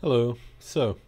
Hello. So,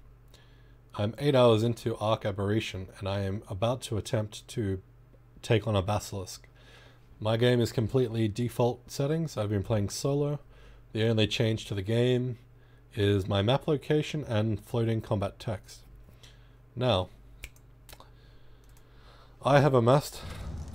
I'm 8 hours into Ark Aberration and I am about to attempt to take on a Basilisk. My game is completely default settings. I've been playing solo. The only change to the game is my map location and floating combat text. Now, I have amassed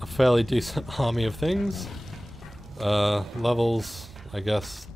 a fairly decent army of things. Uh, levels, I guess,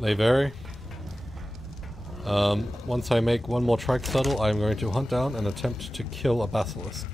they vary. Um, once I make one more trike saddle, I'm going to hunt down and attempt to kill a basilisk.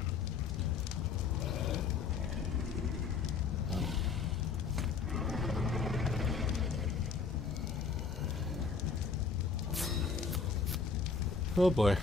Oh boy.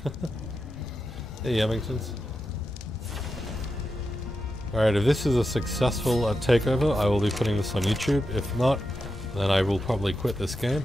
hey, Emmingtons. Alright, if this is a successful uh, takeover, I will be putting this on YouTube. If not, then I will probably quit this game.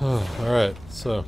Alright, so...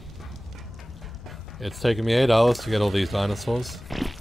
It's taken me 8 hours to get all these dinosaurs,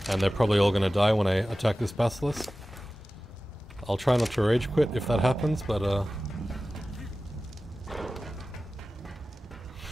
and they're probably all going to die when I attack this basilisk. I'll try not to rage quit if that happens, but uh...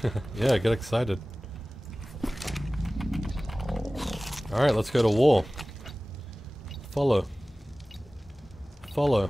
yeah, get excited. Alright, let's go to war. Follow. Follow.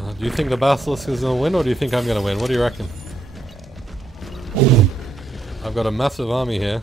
Uh, do you think the Basilisk is going to win, or do you think I'm going to win? What do you reckon? I've got a massive army here.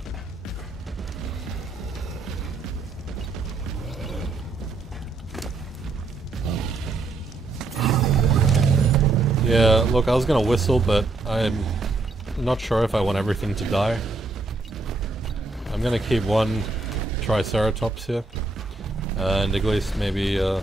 Look, I was gonna whistle, but I'm not sure if I want everything to die. I'm gonna keep one Triceratops here. And at least maybe, uh...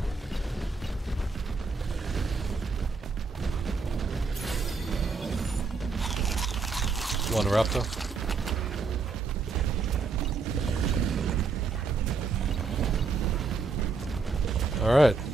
One Raptor. Alright.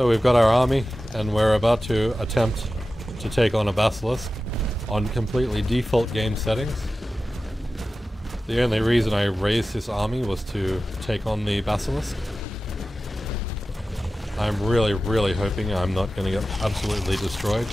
So we've got our army, and we're about to attempt to take on a Basilisk on completely default game settings. The only reason I raised this army was to take on the Basilisk. I'm really, really hoping I'm not going to get absolutely destroyed.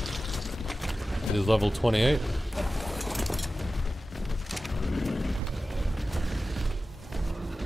It is level 28.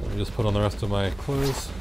Let me just put on the rest of my clothes.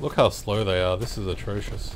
Look how slow they are. This is atrocious.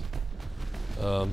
Um,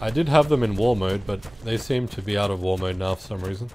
I did have them in war mode, but they seem to be out of war mode now for some reason.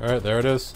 Alright, there it is.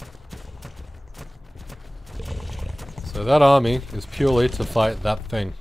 So that army is purely to fight that thing.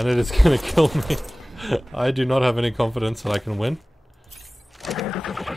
And it is gonna kill me. I do not have any confidence that I can win.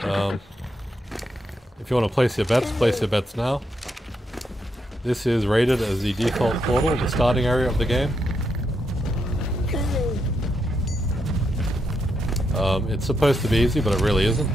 Um, if you want to place your bets, place your bets now. This is rated as the default portal, the starting area of the game. Um, it's supposed to be easy, but it really isn't.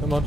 Come on.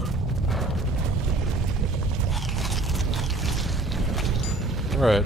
Alright.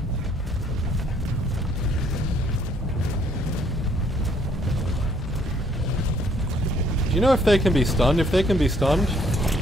You know if they can be stunned? If they can be stunned,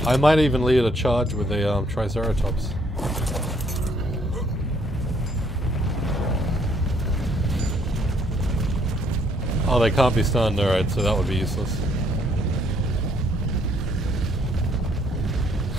I might even lead a charge with the um, Triceratops. Oh, they can't be stunned. Alright, so that would be useless.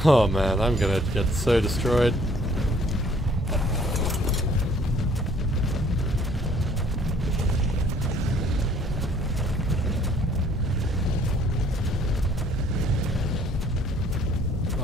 Oh man, I'm gonna get so destroyed.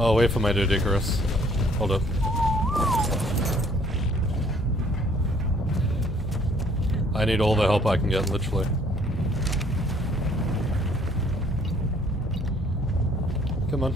Oh, wait for my Doedicurus. Hold up. I need all the help I can get, literally. Come on.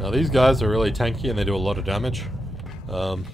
Now these guys are really tanky and they do a lot of damage. Um,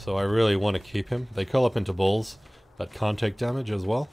so I really want to keep him. They curl up into balls that can't take damage as well.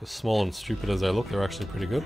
As small and stupid as they look, they're actually pretty good.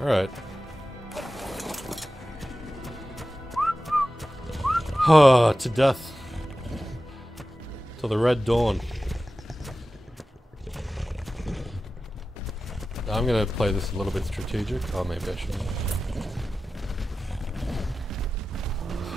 Alright. Ah, to death. To the red dawn. I'm gonna play this a little bit strategic. Oh, maybe I should.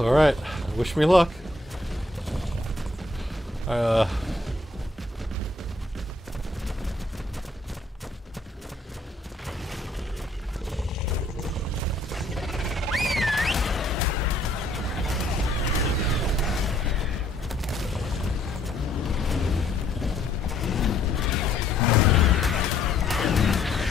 Alright, wish me luck. Uh...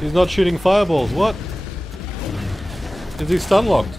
He's not shooting fireballs, what? Is he stun locked?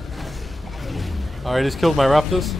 Alright, he's killed my raptors.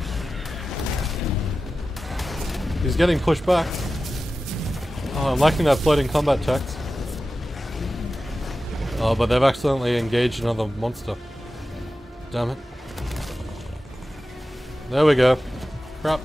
He's getting pushed back. Oh, I'm liking that floating combat text. Oh, but they've accidentally engaged another monster. Damn it. There we go. Crap.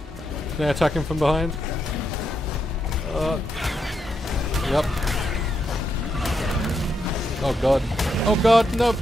Can I attack him from behind? Uh, yep. Oh god. Oh god, no!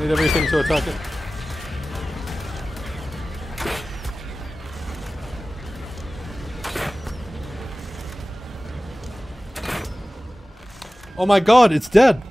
Need everything to attack it. Oh my god, it's dead!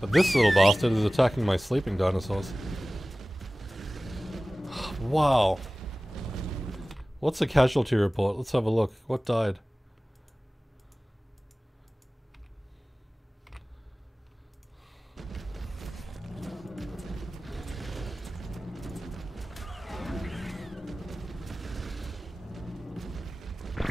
But this little bastard is attacking my sleeping dinosaurs. wow. What's the casualty report? Let's have a look. What died?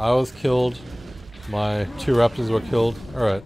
I was killed. My two raptors were killed. Alright.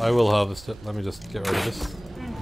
I will harvest it. Let me just get rid of this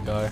guy.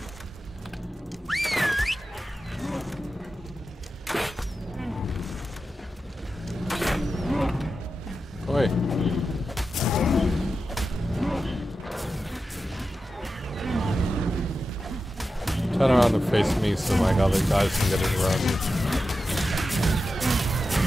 So my other guys can get it around.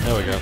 There we go.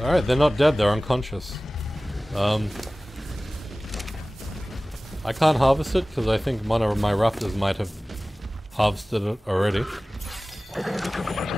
Alright, they're not dead, they're unconscious. Um, I can't harvest it because I think one of my raptors might have harvested it already.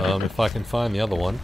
Um, if I can find the other one.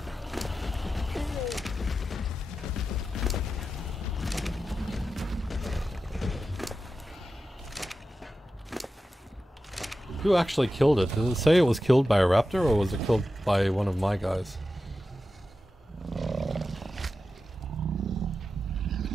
Who actually killed it? Does it say it was killed by a raptor or was it killed by one of my guys?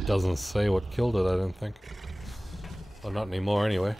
doesn't say what killed it, I don't think. Well, not anymore anyway.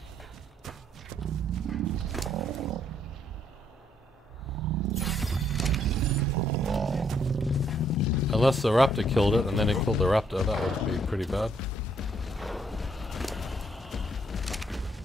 Unless the raptor killed it and then it killed the raptor, that would be pretty bad.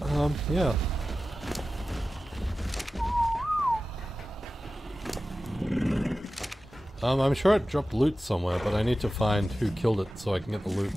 Um, yeah. Um, I'm sure it dropped loot somewhere, but I need to find who killed it so I can get the loot.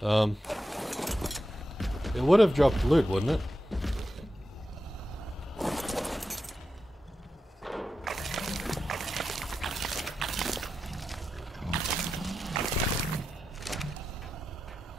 Um, it would have dropped loot, wouldn't it?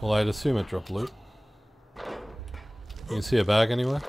Well, I'd assume it dropped loot. You can see a bag anywhere?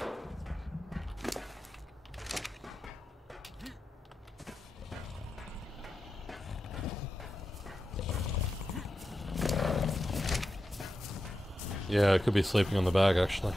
Yeah, it could be sleeping on the bag actually.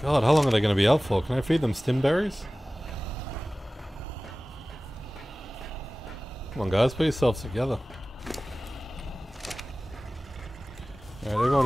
God, how long are they going to be out for? Can I feed them stimberries? Come on guys, put yourselves together.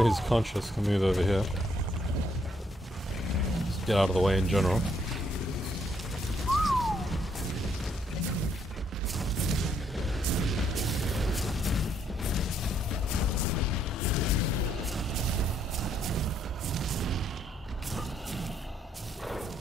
Everyone who's conscious can move over here. Just get out of the way in general.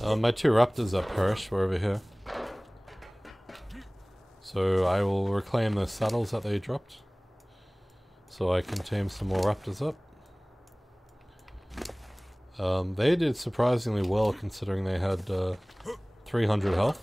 Uh, my two raptors are perished. We're over here. So I will reclaim the saddles that they dropped. So I can tame some more raptors up. Um, they did surprisingly well considering they had uh, 300 health.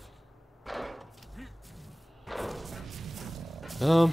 Um,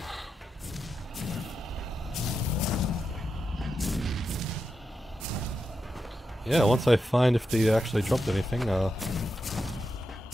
yeah, once I find if they actually dropped anything, uh,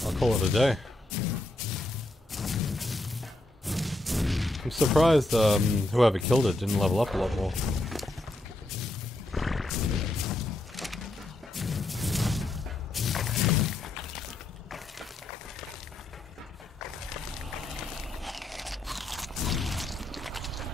I'll call it a day. I'm surprised um, whoever killed it didn't level up a lot more.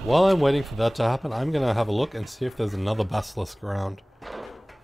While I'm waiting for that to happen, I'm going to have a look and see if there's another basilisk around.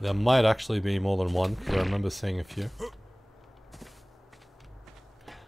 There might actually be more than one, because I remember seeing a few.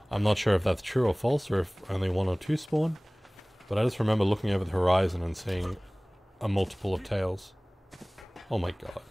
I'm not sure if that's true or false, or if only one or two spawn. But I just remember looking over the horizon and seeing a multiple of tails. Oh my god.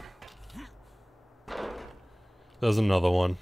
There's another one.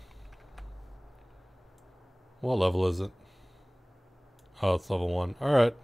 What level is it? Oh, it's level 1. Alright.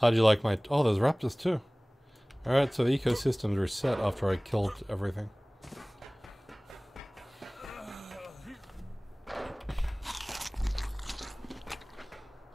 How'd you like my... Oh, there's raptors too. Alright, so the ecosystem's reset after I killed everything.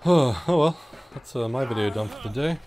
oh well, that's uh, my video done for the day.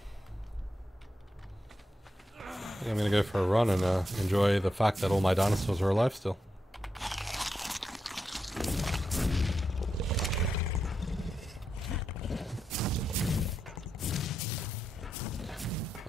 I'm gonna go for a run and uh, enjoy the fact that all my dinosaurs are alive still.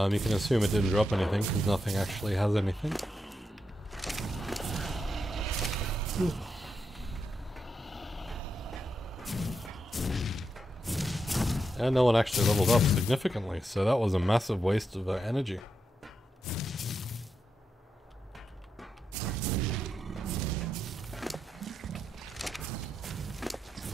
Um, you can assume it didn't drop anything, because nothing actually has anything. And no one actually leveled up significantly, so that was a massive waste of uh, energy.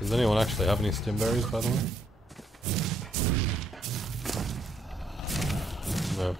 Does anyone actually have any stimberries, by the way? No.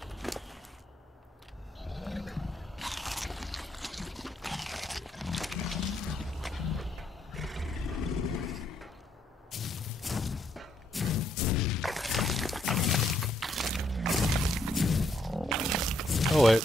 Oh wait.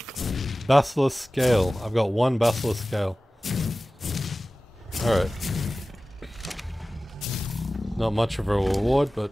Basilisk scale. I've got one basilisk scale. Alright. Not much of a reward, but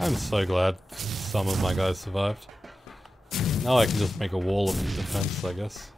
I'm so glad some of my guys survived. Now I can just make a wall of defense, I guess.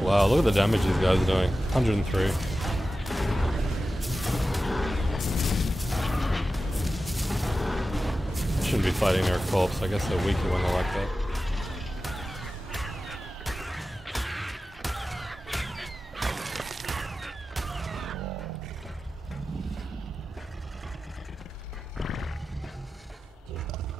wow, look at the damage these guys are doing. 103. Shouldn't be fighting their corpse. I guess they're weaker when they're like that.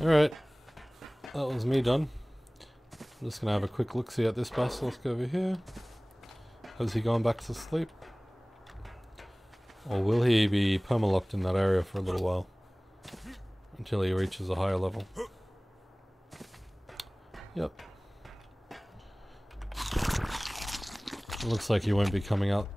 Alright. That was me done. I'm just gonna have a quick look see at this basilisk over here. Has he gone back to sleep? Or will he be permalocked in that area for a little while? until he reaches a higher level. Yep. It looks like he won't be coming out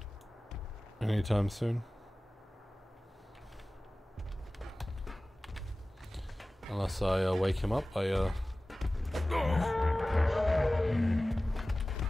anytime soon. Unless I uh, wake him up by uh,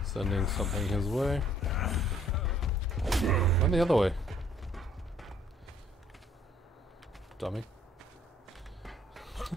sending something his way. Run the other way. Dummy.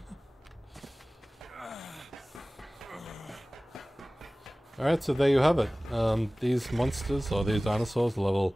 Alright, so there you have it. Um, these monsters, or these dinosaurs, level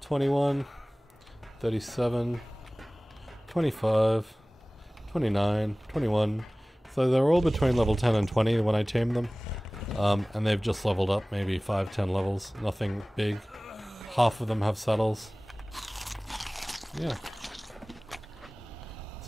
21, 37, 25, 29, 21. So they're all between level 10 and 20 when I tame them. Um, and they've just leveled up, maybe 5, 10 levels. Nothing big. Half of them have saddles. Yeah.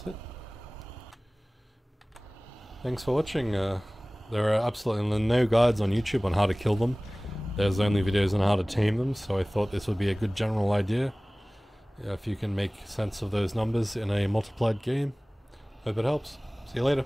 That's it. Thanks for watching. Uh, there are absolutely no guides on YouTube on how to kill them. There's only videos on how to tame them, so I thought this would be a good general idea. If you can make sense of those numbers in a multiplied game. Hope it helps. See you later.